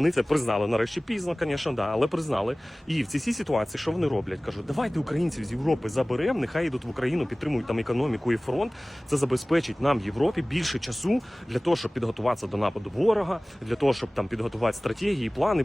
Вони це признали нарешті пізно, звісно, да, але признали. І в цій ситуації, що вони роблять? Кажуть, давайте українців з Європи заберемо, нехай йдуть в Україну, підтримують там економіку і фронт. Це забезпечить нам Європі більше часу для того, щоб підготуватися до нападу ворога, для того, щоб там підготувати стратегії, плани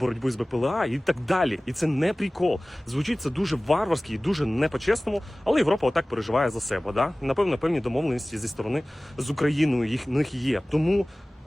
боротьби з БПЛА і так далі. І це не прикол. Звучить це дуже варварськи і дуже не по-чесному, але Європа отак переживає за себе. Да? Напевно, певні домовленості зі сторони з Україною їх них є. Тому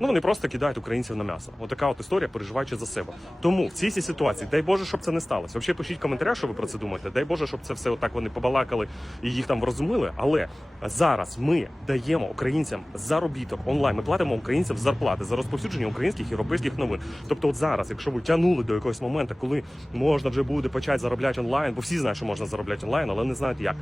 ну вони просто кидають українців на м'ясо. Отака от історія, переживаючи за себе. Тому в цій ситуації, дай Боже, щоб це не сталося. Взагалі пишіть в коментарях, що ви про це думаєте. Дай Боже, щоб це все отак вони побалакали і їх там врозуміли. Але зараз ми даємо українцям заробіток онлайн. Ми платимо українцям зарплати за розповсюдження українських європейських новин. Тобто, от зараз, якщо ви тягнули до якогось моменту, коли можна вже буде почати заробляти онлайн, бо всі знають, що можна заробляти онлайн, але не знають як.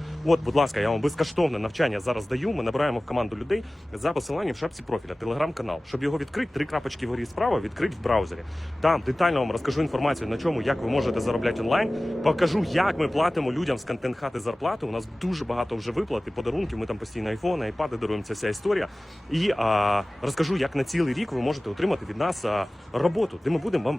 От, будь ласка, я вам безкоштовне навчання зараз даю. Ми набираємо в команду людей за посиланням в шапці профіля, телеграм-канал. Щоб його відкрити, три крапочки вгорі справа відкрити в браузері. Там детально вам розкажу інформацію на чому, як ви можете заробляти онлайн. Покажу, як ми платимо людям з контент хати зарплати. У нас дуже багато вже виплат і подарунків. Ми там постійно айфони, айпади даруємо ця вся історія. І а, розкажу, як на цілий рік ви можете отримати від нас а, роботу, де ми будемо вам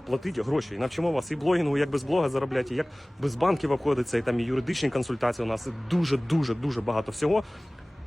платити гроші. І навчимо вас і блогінгу, як без блога заробляти, і як без банків обходиться, і там і юридичні консультації. У нас дуже, дуже, дуже багато всього.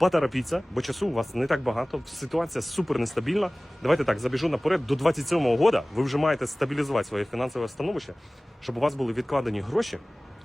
Поторопіться, бо часу у вас не так багато. Ситуація супер нестабільна. Давайте так забіжу наперед. До 27-го года ви вже маєте стабілізувати своє фінансове становище, щоб у вас були відкладені гроші.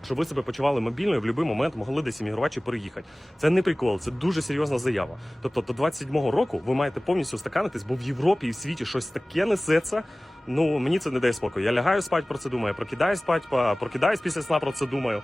Щоб ви себе почували мобільно і в будь-який момент могли десь іммігрувати чи переїхати. Це не прикол, це дуже серйозна заява. Тобто до 27-го року ви маєте повністю стаканитись, бо в Європі і в світі щось таке несеться. Ну мені це не дає спокою. Я лягаю спать про це думаю, прокидаюсь спать, прокидаюсь після сна про це думаю.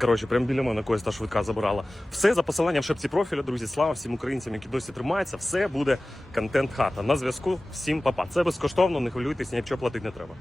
Коротше, прямо біля мене когось та швидка забирала. Все за посиланням в шепці профіля, друзі. Слава всім українцям, які досі тримаються. Все буде контент хата. На зв'язку. Всім папа. Це безкоштовно, не хвилюйтесь, нічого платити не треба.